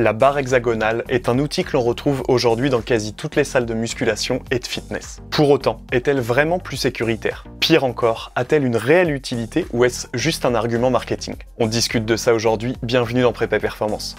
La barre hexagonale est un outil que l'on retrouve aujourd'hui dans quasi toutes les salles de musculation et de fitness. Pour autant, est-elle vraiment plus sécuritaire? Pire encore, a-t-elle une réelle utilité ou est-ce juste un argument marketing? On discute de ça aujourd'hui, bienvenue dans Prépa Performance.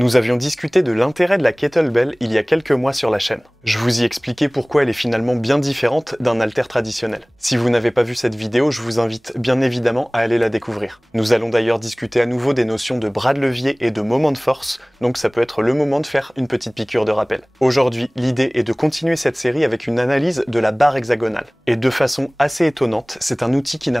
Nous avions discuté de l'intérêt de la kettlebell il y a quelques mois sur la chaîne. Je vous y expliquais pourquoi elle est finalement bien différente d'un halter traditionnel. Si vous n'avez pas vu cette vidéo, je vous invite bien évidemment à aller la découvrir. Nous allons d'ailleurs discuter à nouveau des notions de bras de levier et de moment de force, donc ça peut être le moment de faire une petite piqûre de rappel. Aujourd'hui, l'idée est de continuer cette série avec une analyse de la barre hexagonale. Et de façon assez étonnante, c'est un outil qui n'a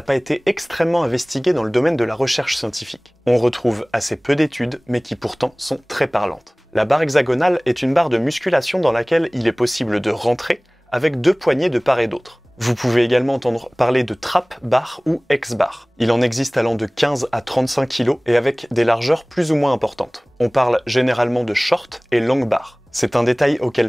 pas été extrêmement investigué dans le domaine de la recherche scientifique. On retrouve assez peu d'études, mais qui pourtant sont très parlante. La barre hexagonale est une barre de musculation dans laquelle il est possible de rentrer avec deux poignées de part et d'autre. Vous pouvez également entendre parler de trap bar ou ex bar. Il en existe allant de 15 à 35 kg et avec des largeurs plus ou moins importantes. On parle généralement de short et long bar. C'est un détail auquel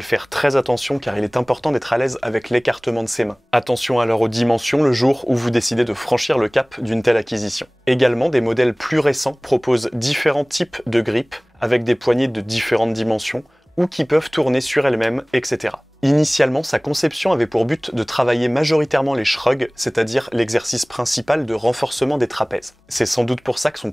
faire très attention car il est important d'être à l'aise avec l'écartement de ses mains. Attention alors aux dimensions le jour où vous décidez de franchir le cap d'une telle acquisition. Également, des modèles plus récents proposent différents types de grippes avec des poignées de différentes dimensions ou qui peuvent tourner sur elles-mêmes, etc. Initialement, sa conception avait pour but de travailler majoritairement les shrugs, c'est-à-dire l'exercice principal de renforcement des trapèzes. C'est sans doute pour ça que son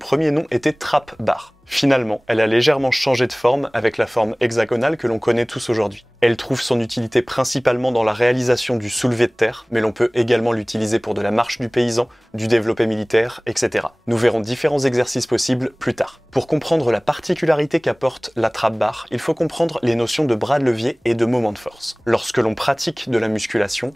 premier nom était Trap Bar. Finalement, elle a légèrement changé de forme avec la forme hexagonale que l'on connaît tous aujourd'hui. Elle trouve son utilité principalement dans la réalisation du soulevé de terre, mais l'on peut également l'utiliser pour de la marche du paysan, du développé militaire, etc. Nous verrons différents exercices possibles plus tard. Pour comprendre la particularité qu'apporte la trappe barre, il faut comprendre les notions de bras de levier et de moment de force. Lorsque l'on pratique de la musculation,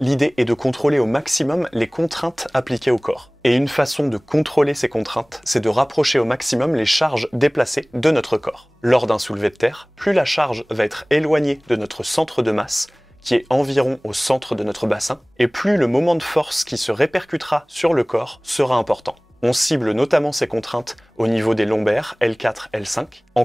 l'idée est de contrôler au maximum les contraintes appliquées au corps. Et une façon de contrôler ces contraintes, c'est de rapprocher au maximum les charges déplacées de notre corps. Lors d'un soulevé de terre, plus la charge va être éloignée de notre centre de masse, qui est environ au centre de notre bassin, et plus le moment de force qui se répercutera sur le corps sera important. On cible notamment ces contraintes au niveau des lombaires L4, L5, en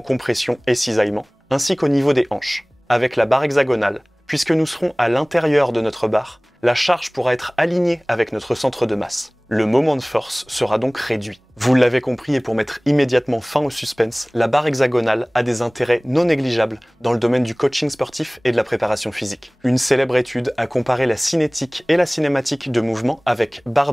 compression et cisaillement, ainsi qu'au niveau des hanches. Avec la barre hexagonale, puisque nous serons à l'intérieur de notre barre, la charge pourra être alignée avec notre centre de masse. Le moment de force sera donc réduit. Vous l'avez compris et pour mettre immédiatement fin au suspense, la barre hexagonale a des intérêts non négligeables dans le domaine du coaching sportif et de la préparation physique. Une célèbre étude a comparé la cinétique et la cinématique de mouvement avec barre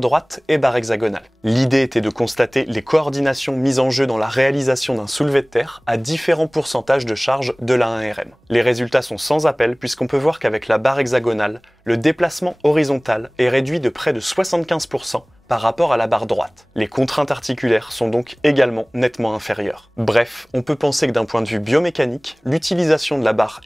droite et barre hexagonale. L'idée était de constater les coordinations mises en jeu dans la réalisation d'un soulevé de terre à différents pourcentages de charge de la 1RM. Les résultats sont sans appel puisqu'on peut voir qu'avec la barre hexagonale, le déplacement horizontal est réduit de près de 75% par rapport à la barre droite. Les contraintes articulaires sont donc également nettement inférieures. Bref, on peut penser que d'un point de vue biomécanique, l'utilisation de la barre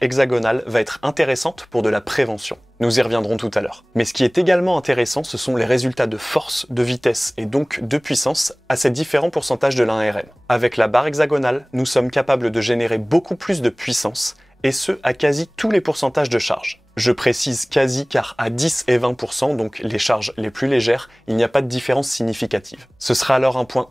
hexagonale va être intéressante pour de la prévention. Nous y reviendrons tout à l'heure. Mais ce qui est également intéressant, ce sont les résultats de force, de vitesse et donc de puissance à ces différents pourcentages de l'1RM. Avec la barre hexagonale, nous sommes capables de générer beaucoup plus de puissance et ce à quasi tous les pourcentages de charge. Je précise quasi car à 10 et 20%, donc les charges les plus légères, il n'y a pas de différence significative. Ce sera alors un point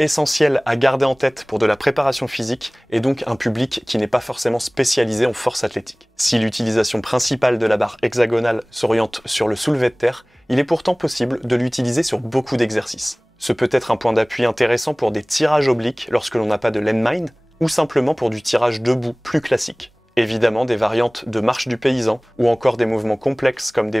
essentiel à garder en tête pour de la préparation physique et donc un public qui n'est pas forcément spécialisé en force athlétique. Si l'utilisation principale de la barre hexagonale s'oriente sur le soulevé de terre, il est pourtant possible de l'utiliser sur beaucoup d'exercices. Ce peut être un point d'appui intéressant pour des tirages obliques lorsque l'on n'a pas de landmine ou simplement pour du tirage debout plus classique. Évidemment, des variantes de marche du paysan ou encore des mouvements complexes comme des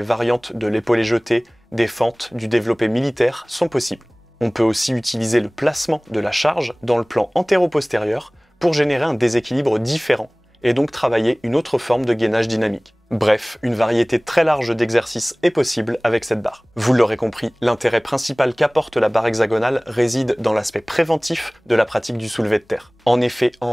variantes de l'épaulé jeté, des fentes, du développé militaire sont possibles. On peut aussi utiliser le placement de la charge dans le plan antéro-postérieur pour générer un déséquilibre différent et donc travailler une autre forme de gainage dynamique. Bref, une variété très large d'exercices est possible avec cette barre. Vous l'aurez compris, l'intérêt principal qu'apporte la barre hexagonale réside dans l'aspect préventif de la pratique du soulevé de terre. En effet, en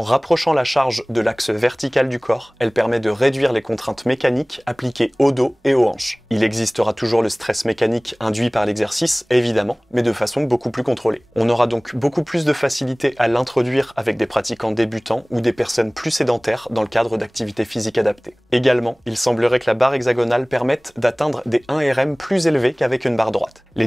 rapprochant la charge de l'axe vertical du corps, elle permet de réduire les contraintes mécaniques appliquées au dos et aux hanches. Il existera toujours le stress mécanique induit par l'exercice, évidemment, mais de façon beaucoup plus contrôlée. On aura donc beaucoup plus de facilité à l'introduire avec des pratiquants débutants ou des personnes plus sédentaires dans le cadre d'activités physiques adaptées. Également, il semblerait que la barre hexagonale permette d'atteindre des 1RM plus élevés qu'avec une barre droite. Les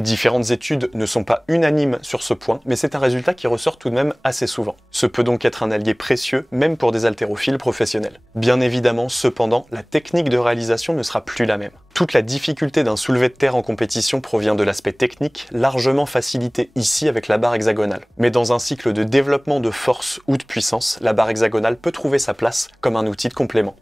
différentes études ne sont pas unanimes sur ce point, mais c'est un résultat qui ressort tout de même assez souvent. Ce peut donc être un allié précieux, même pour des haltérophiles professionnels. Bien évidemment, cependant, la technique de réalisation ne sera plus la même. Toute la difficulté d'un soulevé de terre en compétition provient de l'aspect technique, largement facilité ici avec la barre hexagonale. Mais dans un cycle de développement de force ou de puissance, la barre hexagonale peut trouver sa place comme un outil de complément.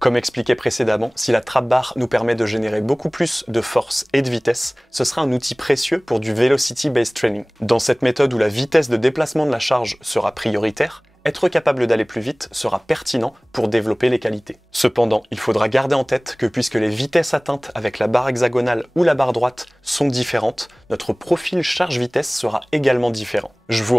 Comme expliqué précédemment, si la trap bar nous permet de générer beaucoup plus de force et de vitesse, ce sera un outil précieux pour du velocity-based training. Dans cette méthode où la vitesse de déplacement de la charge sera prioritaire, être capable d'aller plus vite sera pertinent pour développer les qualités. Cependant, il faudra garder en tête que puisque les vitesses atteintes avec la barre hexagonale ou la barre droite sont différentes, notre profil charge-vitesse sera également différent. Je vous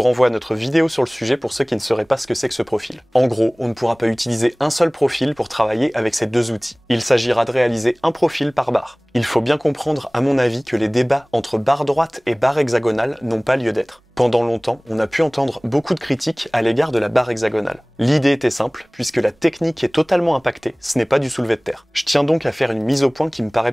renvoie à notre vidéo sur le sujet pour ceux qui ne sauraient pas ce que c'est que ce profil. En gros, on ne pourra pas utiliser un seul profil pour travailler avec ces deux outils. Il s'agira de réaliser un profil par barre. Il faut bien comprendre, à mon avis, que les débats entre barre droite et barre hexagonale n'ont pas lieu d'être. Pendant longtemps, on a pu entendre beaucoup de critiques à l'égard de la barre hexagonale. L'idée était simple, puisque la technique est totalement impactée, ce n'est pas du soulevé de terre. Je tiens donc à faire une mise au point qui me paraît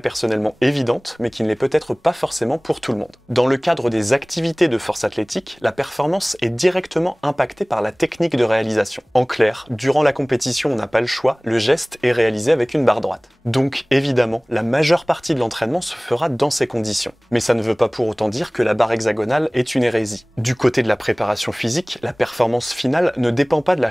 personnellement évidente, mais qui ne l'est peut-être pas forcément pour tout le monde. Dans le cadre des activités de force athlétique, la performance est directement impactée par la technique de réalisation. En clair, durant la compétition, on n'a pas le choix, le geste est réalisé avec une barre droite. Donc évidemment, la majeure partie de l'entraînement se fera dans ces conditions. Mais ça ne veut pas pour autant dire que la barre hexagonale est une hérésie. Du côté de la préparation physique, la performance finale ne dépend pas de la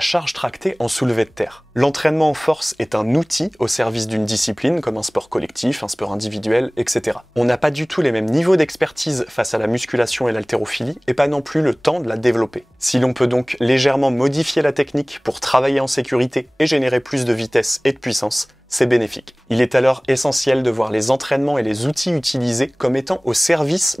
charge tractée en soulevé de terre. L'entraînement en force un outil au service d'une discipline comme un sport collectif, un sport individuel, etc. On n'a pas du tout les mêmes niveaux d'expertise face à la musculation et l'haltérophilie et pas non plus le temps de la développer. Si l'on peut donc légèrement modifier la technique pour travailler en sécurité et générer plus de vitesse et de puissance, c'est bénéfique. Il est alors essentiel de voir les entraînements et les outils utilisés comme étant au service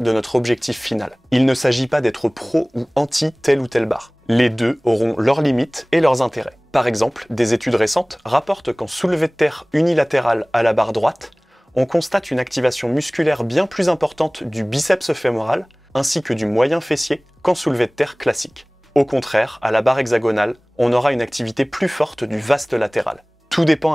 de notre objectif final. Il ne s'agit pas d'être pro ou anti telle ou telle barre. Les deux auront leurs limites et leurs intérêts. Par exemple, des études récentes rapportent qu'en soulevé de terre unilatéral à la barre droite, on constate une activation musculaire bien plus importante du biceps fémoral ainsi que du moyen fessier qu'en soulevé de terre classique. Au contraire, à la barre hexagonale, on aura une activité plus forte du vaste latéral. Tout dépend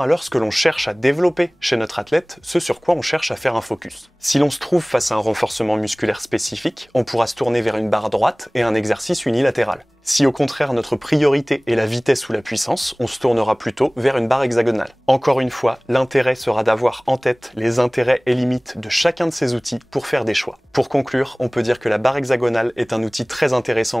alors ce que l'on cherche à développer chez notre athlète, ce sur quoi on cherche à faire un focus. Si l'on se trouve face à un renforcement musculaire spécifique, on pourra se tourner vers une barre droite et un exercice unilatéral. Si au contraire notre priorité est la vitesse ou la puissance, on se tournera plutôt vers une barre hexagonale. Encore une fois, l'intérêt sera d'avoir en tête les intérêts et limites de chacun de ces outils pour faire des choix. Pour conclure, on peut dire que la barre hexagonale est un outil très intéressant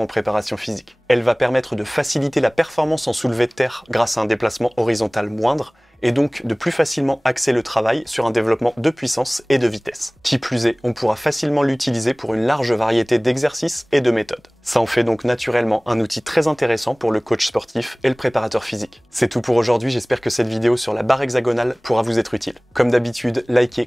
en préparation physique. Elle va permettre de faciliter la performance en soulevé de terre grâce à un déplacement horizontal moindre, et donc de plus facilement axer le travail sur un développement de puissance et de vitesse. Qui plus est, on pourra facilement l'utiliser pour une large variété d'exercices et de méthodes. Ça en fait donc naturellement un outil très intéressant pour le coach sportif et le préparateur physique. C'est tout pour aujourd'hui, j'espère que cette vidéo sur la barre hexagonale pourra vous être utile. Comme d'habitude, likez,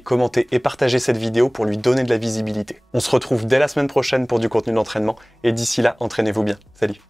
commentez et partagez cette vidéo pour lui donner de la visibilité. On se retrouve dès la semaine prochaine pour du contenu d'entraînement, et d'ici là, entraînez-vous bien. Salut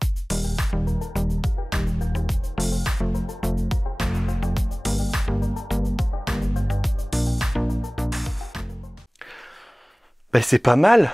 Ben c'est pas mal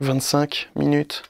25 minutes.